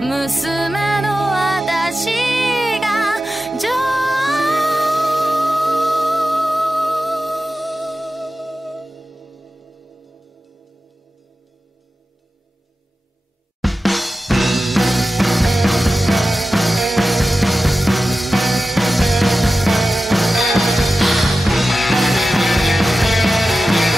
娘の私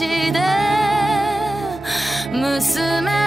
で娘